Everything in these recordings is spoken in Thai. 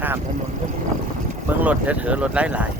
ข้ามถนนเบิ่งรถเถอะเถอรถหลาย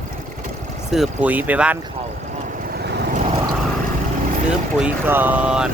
ๆซื้อปุ๋ยไปบ้านเขาซื้อปุ๋ยก่อน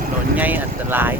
ถนนใหญ่อันตราย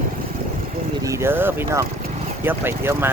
พุ่งดีๆเด้อพี่น้องเที่ยวไปเที่ยวมา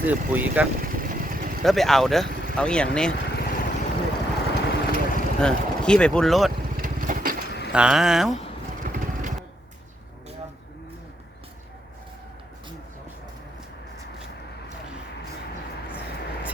ซื้อปุ๋ยกันแล้วไปเอาเด้อเอาอหย่างนี้เออขี่ไปพุ่นรถอ้าว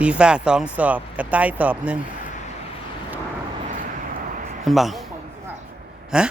สีฟ้าสองสอบกระต่ายสอบหนึ่งมันบอกฮะ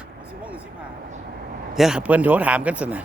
เดี๋ยวเพื่อนโทรถามกันสินะ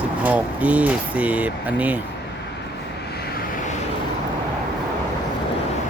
สิบหกยี่สิบอันนี้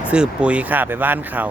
ซื้อปุ๋ยค่ะไปบ้านเขา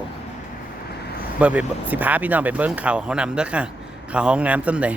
เบิร์ไปสิพาพี่น้องไปเบิ้งเขาเขานำเด้อค่ะ เขาห้องงามส้นใด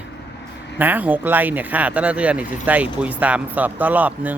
นะหกไร่เนี่ยค่ะแต่ละเดือนนี่จะใส่ปุ๋ยสามสอบต่อรอบหนึ่ง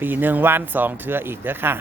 ปีหนึ่งวันสองเทืออีกเด้อค่ะ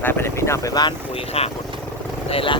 ไปไปเลยพี่น้องไปบ้านปุ๋ยค่ะได้ละ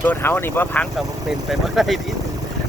โดนเฮานี่ว่าพังแต่ว่าเป็นไปเมื่อไรนิด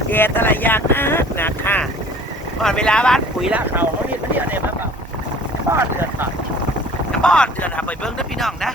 แกแต่ละอย่างนะนักค่ะก่อนเวลาบ้านปุ๋ยแล้วเขาเขาเรียกมาเดียวเนี่ยมาเปล่าบ้อนเดือนต่อยบ้อนเดือนทำไปเบิ้งนะพี่น้องนะ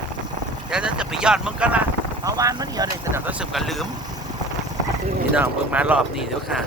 เดี๋ยวจะไปย้อนมึงกันละเอาบ้านมันเดียวในสนามรถสึมกันลืมพี่น้องเบิ่งมารอบนี้เด้วยค่ะ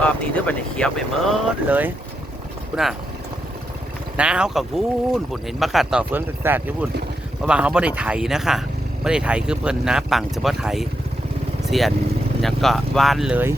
รอบนี้เด้วยบันเขียวไปเมิดเลยคุณน่ะน้าเขากับพูนพูนเห็นบักขาต่อเฟืองกระซากที่พูนเพราะว่าเขาไม่ได้ไถนะคะไม่ได้ไถคือเพิ่นน้าปังเฉพาะไถเสียนยังก็วานเลย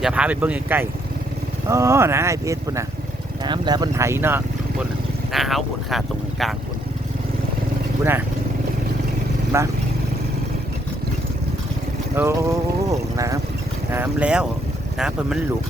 อย่าพาไปเบิ่งใกล้อ๋อนะไอเพชรปุ่นน่ะน้ำแล้วมันไถเนาะปุ่นน้าเขาปุ่นขาดตรงกลางปุ่นปุ่นน่ะบ้าโอ้น้ำน้ำแล้ว น้ำเพิ่นมันหลุก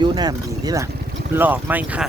ยู่น้ำดีนี่ล่ะ หลอกไหมค่ะ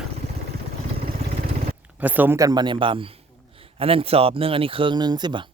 ผสมกันบาเนี่ยบำอันนั้นสอบหนึ่งอันนี้เครื่องหนึ่งสิบ่ะ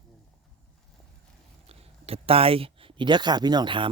กระตายนี่เด้อค่ะพี่น้องถาม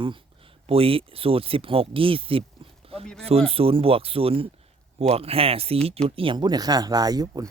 ปุ๋ยสูตรสิบหกยี่สิบศูนย์ศูนย์บวกศูนย์บวกห้าสีจุดอีหยังพุ่นเนี่ยค่ะลายยุปุ่น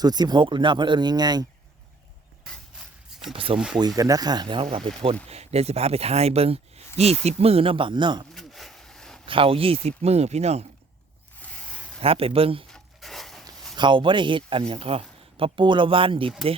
สูตรสิบหกหรือเนาะพิ่นเอิ้นง่ายๆผสมปุ๋ยกันนะค่ะ แล้วกลับไปพ่นเดี๋ยวสิพาไปทายเบิงยี่สิบมือเนาะบ่ำเนาะ เขายี่สิบมือพี่น้องถ้าไปเบิงเขาบ่ได้เฮ็ดอันอย่างเขาพระปูละว่านดิบเด้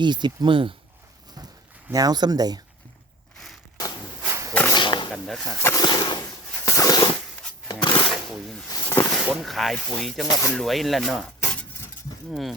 ยี่สิบมือเงาวซ้ำใดคนเขากันแล้วค่ะงานขายปุ๋ยคนขายปุ๋ยจังว่าเป็นรวยแหละเนาะอืม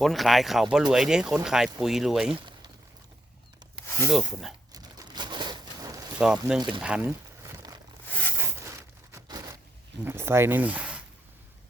คนขายเข่าบ่รวยเด้คนขายปุ๋ยรวยนี่ดูคุณนะ สอบหนึ่งเป็นพันอืมใส่นี่นี่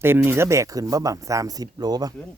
เต็มนี่ถ้าแบกขึ้นบ่บ่ำสามสิบโลป่ะขึ้น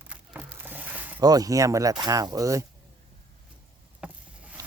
โอ้ยเฮียเหมือนละเท้าเอ้ย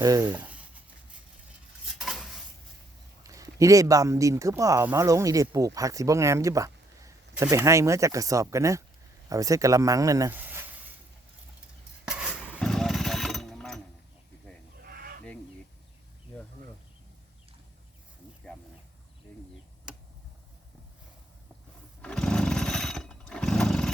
เออ นี่ได้บำดินคือพ่อเอามาลงนี่ได้ปลูกผักสิบ่งามอยุบป่ะฉันไปให้เมื่อจากกระสอบกันนะ เอาไปใส่กระมังนั่นนะ การดึงน้ำมันน่ะออกไปเลยเร่งอีก เยอะเท่าไหร่ ผมจำนะเร่งอีก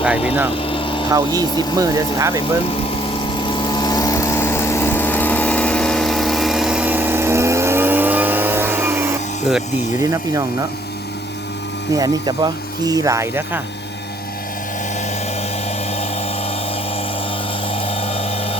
ไปพี่น้อง เข้ายี่สิบมือเดี๋ยวสิหาไปเบิ้งเกิดดีอยู่ดีนะพี่น้องเนาะเนี่ยนี่กับว่าขี่หลายแล้วค่ะ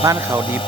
บ้านเขาดิบ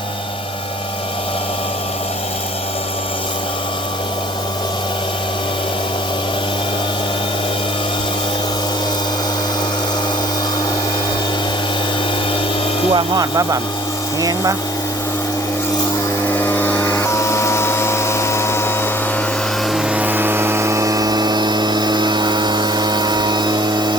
ตัวหอดบ้าบ่ำแห้งบ้า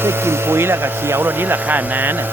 ได้กินปุ๋ยแล้วก็เขียวรถนี้ราคาน้าน่ะ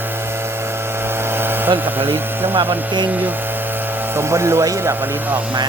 เพิ่นกับผลิตจังว่ามันเก่งอยู่สมบูรณ์รวยอยู่ดอกผลิตออกมา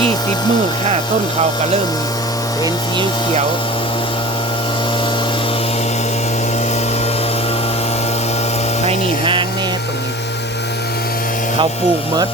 ยี่สิบ มือค่ะต้นเขาก็เริ่มเป็นสีเขียวให้นี่ห้างแน่ตรงนี้ เขาปลูกเมด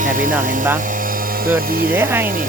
แม่พี่น้องเห็นปะเกิดดีเด้ให้นี่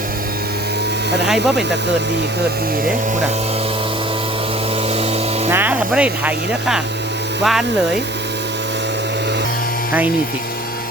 ถ้าให้เพราะเป็นแต่เกิดดีเกิดดีเด้คุณอะนะถ้าไม่ได้ไถนะค่ะวานเลย ให้นี่สิ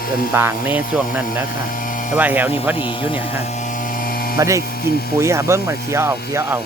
เกินบางแน่ช่วงนั้นนะค่ะ แต่ว่าแถวนี้พอดีอยู่เนี่ยฮะมาได้กินปุ๋ยอะเบิ้งมาเคี้ยวเอาเคี้ยวเอา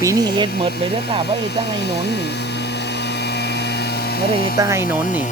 ปีนี้เฮ็ดหมดเลยเด้อค่ะว่าเฮ็ดจะให้นนนี่ไม่ได้เฮ็ดจะให้นนนี่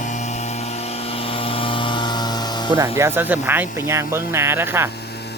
คุณอะเดี๋ยวสันสมหายไปย่างเบิ้งนาแล้วค่ะ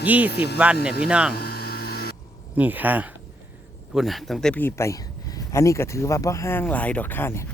ยี่สิบวันเนี่ยพี่น้อง นี่ค่ะคุณอะตั้งแต่พี่ไป อันนี้ก็ถือว่าเพ่ห้างหลายดอกค่ะเนี่ย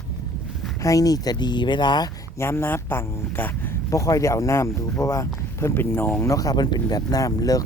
ให้นี่จะดีเวลาย้ำน้ำปังกะบ่ค่อยได้เอาน้ำดูเพราะว่า เพิ่นเป็นหนองเนาะค่ะเพิ่นเป็นแบบน้ำเลิก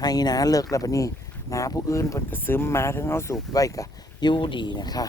ให้นะเลิกแล้วปะนี่น้าผู้อื่นเพิ่นก็ซึมมาถึงเอาสูบไว้กะยู่ดีนะคะ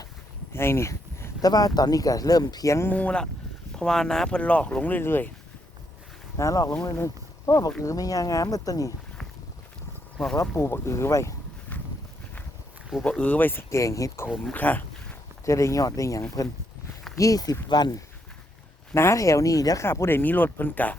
ให้นี่ แต่ว่าตอนนี้ก็เริ่มเพียงมูละเพราะว่าน้าเพิ่นหลอกลงเรื่อยๆน้าหลอกลงเรื่อยๆเพราะว่าบักอือไม่ยางงามเบิดตัวนี้บอกว่าปูบักอือไว้ปูบักอือไว้สิแกงเห็ดขมค่ะ จะได้ยอดได้หยังเพิ่นยี่สิบวันน้าแถวนี้เด้อค่ะ ผู้ใดมีรถเพิ่นกะ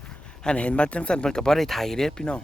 หันเห็นบัจังสันเพิ่นกับบ่ได้ไถเด้พี่น้อง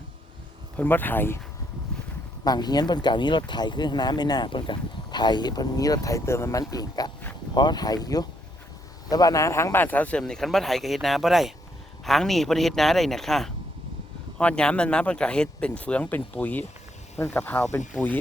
เพิ่นบ่ไถบางเฮียนเพิ่นกะมีรถไถคือน้ำไม่น่าเพิ่นกะไถเพิ่นมีรถไถเติมน้ำมันเองกะพอไถอยู่แต่ว่านาทางบ้านสาวเสริมนี่คันบ่ไถก็เฮ็ดนาบ่ได้ทางนี้เพิ่นเฮ็ดนาได้เนี่ยค่ะฮอดยามนั้นมาเพิ่นก็เฮ็ดเป็นเฟืองเป็นปุ๋ยเพิ่นกะเผาเป็นปุ๋ย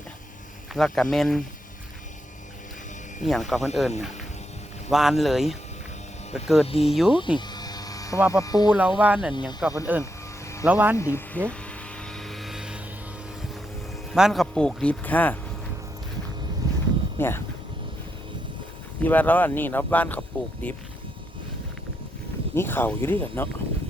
แล้วก็แม่นอหย่างก็เพิ่นเอิ้นวานเลยก็เกิดดีอยู่นี่ ราะว่าปลาปูเราวานอันอย่างก็เพิ่นเอิญเราว่านดิบเด้บ้านเขาปลูกดิบค่ะ เนี่ยที่ว่าเราอันนี้เราบ้านเขาปลูกดิบ นี่เขาอยู่ด้วยกันเนาะ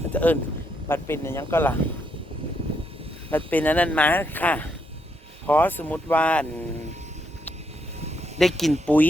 มันจะเอิญมันเป็นอนหยังก็ล่ะมันเป็นอันนั้นมาค่ะเพราะสมมติว่าได้กินปุ๋ย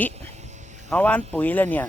เอาว่านปุ๋ยแล้วเนี่ย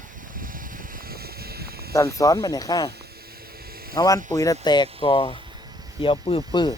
ตอนซ้อนไปเนี่ยค่ะเอาว่านปุ๋ยแล้วแตกกอเกี่ยวปื้อปื้อ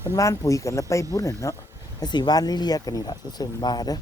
เป็นว่านปุ๋ยกันแล้วไปพุ่นเนาะไอสีว่านลิเลียกกันนี่ละเสริมบาเด้อ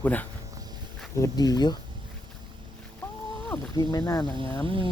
คุณอะเกิดดีอยู่อ๋อบักพริกไม่น่าหนังงามนี่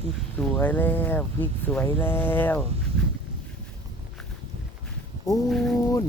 พริกสวยแล้วพริกสวยแล้วปูน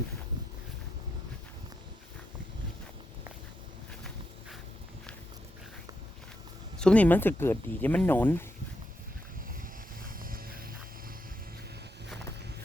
มนี่มันจะเกิดดีที่มันหนน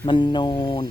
มันโนน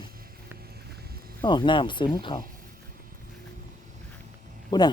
โอ้น้ำซึมเขาพูดนะ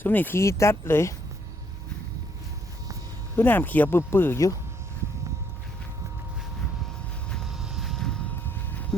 ซุ้มนี่ทีจัดเลยพูดน้ำเขียวปื้อๆอยู่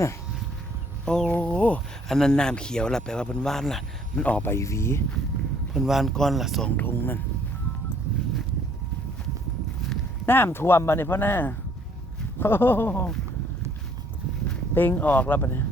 น่ะโอ้อันนั้นน้ำเขียวล่ะแปลว่าเพิ่นว่านล่ะ มันออกใบวีเพิ่นว่านก้อนละสองทงนั่น น้ำท่วมบ่เนี่ยพ่อหน้าเป่งออกแล้วปะเนี่ย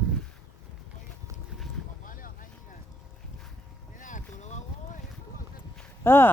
เออ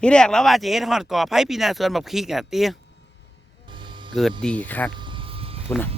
ทีแรกแล้วว่าจะเฮ็ดฮอดก่อไผ่ปีนาสวนแบักพริกอะเตี้ยเกิดดีคักคุณนะ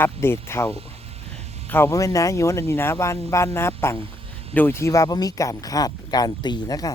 อัปเดตเขาเขาบ่แม่นน้าโยนอันนี้นะบ้านบ้านน้าปัง โดยที่ว่าบ่มีการคาดการตีนะคะ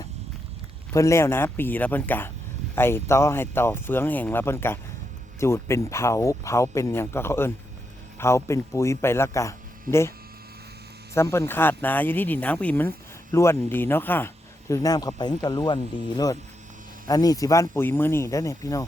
เพิ่นแล้วนะปีแล้วเพิ่นกะไปต่อให้ต่อเฟืองแห่งแล้วเพิ่นกะจูดเป็นเผาเผาเป็นหยังก็เขาเอิ้นเผาเป็นปุ๋ยไปละกะ เด้ซ้ำเพิ่นคาดนาอยู่ที่ดินน้ำปีมันล้วนดีเนาะค่ะ ถึงน้ำเข้าไปมันก็ล้วนดีโลดอันนี้สิบ้านปุ๋ยมือนี้แล้วเนี่ยพี่น้อง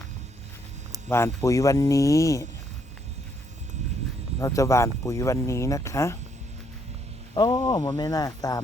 หวานปุ๋ยวันนี้ เราจะหวานปุ๋ยวันนี้นะคะ โอ้มันไม่น่าสาม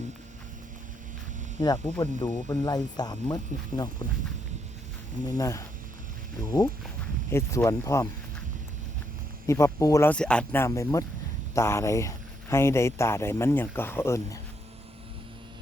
นี่แหละผู้เป็นดูเป็นไรสามเมื่อนี่น้องคุณนไม่น่าดูเฮ็ดสวนพร้อมนี่พอปูเราสิอัดน้ำไปหมดตาใดให้ใดตาใดมันอย่างก็เขาเอิญเนี่ย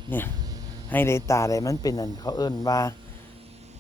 เนี่ยให้ใดตาใดมันเป็นอันเขาเอิญว่า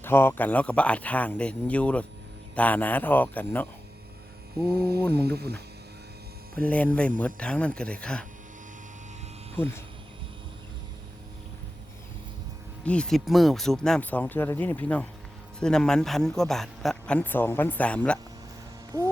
ทอกันแล้วกับอัดทางเด่นยูรถตาหนาทอกันเนาะพูนมึงดูพุ่นเพิ่นแลนไว้หมดทางนั้นก็ได้ค่ะ พุ่น ยี่สิบมือสูบน้ำสองเทืออะไรนี่พี่น้องซื้อน้ำมันพันกว่าบาทละพันสองพันสามละพู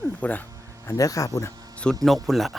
นพูนอะ อันเด้อค่ะพูนอะ สุดนกพูนละ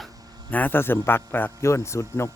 นะตาเสริมปักปากย่นสุดนก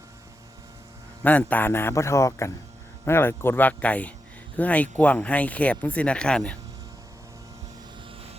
มันตาหนาพะทอกันมันก็เลยกดว่าไก่คือให้กว้างให้แคบทั้งสินาคาเนี่ย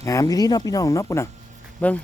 งามอยู่นี่เนาะพี่น้องเนาะพูนอะเบิ้ง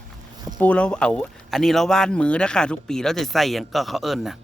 ปูเราเอา อันนี้เราว่านมือนะค่ะทุกปีเราจะใส่อย่างก็เขาเอิญนะ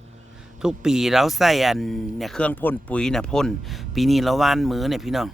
ทุกปีเราใส่อันเนี่ยเครื่องพ่นปุ๋ยนะพ่นปีนี้เราว่านมือเนี่ยพี่น้อง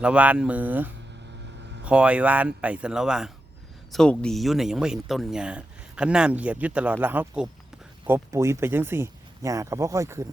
เราว่านมือ คอยว่านไปสันแล้วว่าโชคดีอยู่เนี่ยยังไม่เห็นต้นหญ้าขันน้ำเหยียบอยู่ตลอดแล้วเขากบกบปุ๋ยไปจังสิหญ้าก็บ่ค่อยขึ้น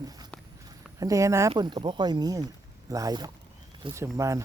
อันเดนะเพิ่นก็บ่ค่อยมีลายดอกทุกเชิงบ้าน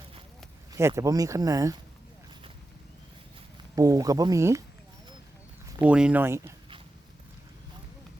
แค่จะบ่มีขนาดปูกับบ่อมี ปูนิดหน่อย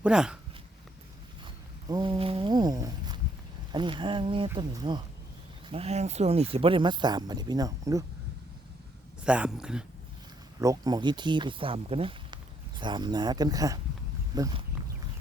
พุทธะ โอ้อันนี้ห้างเนี่ยตัวนี้เนาะมาห้างช่วงนี้สิบ่ได้มาสามมาเดี๋ยพี่น้องดูสามกันนะลกหมองที่ที่ไปสามกันนะสามหนากันค่ะเบิ้ง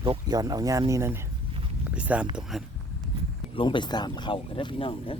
ลกย้อนเอางานนี่นั่นเนี่ยไปสามตรงนั้นลงไปสามเข่ากันนะพี่น้องเนะ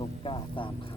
ลงกล้าสามเข่า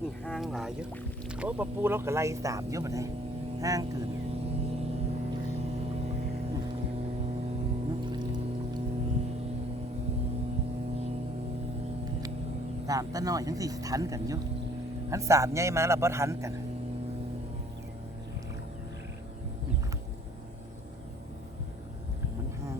นี่ห้างหลายเยอะโอ้ปะปูเราก็ไล่สามเยอะมาได้ห้างเกิน สามตะหน่อยทั้งสี่ทันกันอยู่ทันสามใหญ่มาแล้วพอทันกันมันห่าง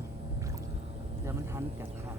เดี๋ยวมันทันกันค่ะ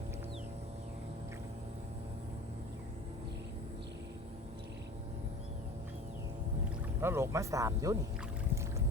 แล้วหลกมาสามอยุ่นี่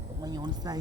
หลกมาโยนใส่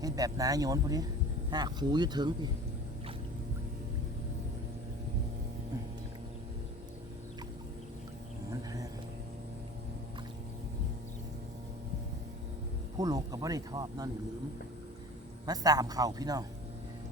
ให้ แบบน้าโยนพวกนี้ห้าคูอยู่ถึงพี่มันห้าผู้ลูกกับว่าได้ทอบนอนนี่ลืมมาสามเข่าพี่น้อง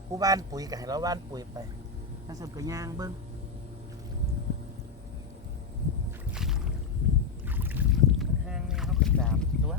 ผู้บ้านปุ๋ยกับให้เราบ้านปุ๋ยไปถ้าสมกระย่างเบิ้งมันห้างเนี่ยเขากระสามตัว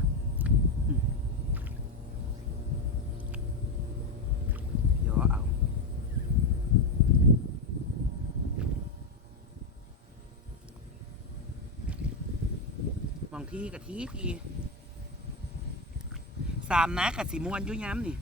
เดี๋ยวเอา บาง ทีกับทีทีสามนะกับสีมวนยุ่ย้ำนี่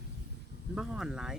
บ้าห่อนหลาย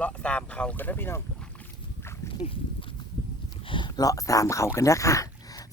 เลาะตามเขากันนะพี่น้องเลาะตามเขากันนะค่ะ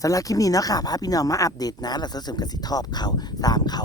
สำหรับคลิปนี้เนาะค่ะพาพี่น้องมาอัปเดตนะเราเสริมกับสิทอบเขาตามเขา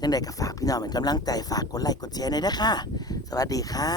จังใดก็ฝากพี่น้องเป็นกำลังใจฝากกดไลค์กดแชร์หน่อยนะค่ะ สวัสดีค่ะ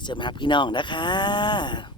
เสริมหาพี่น้องนะคะ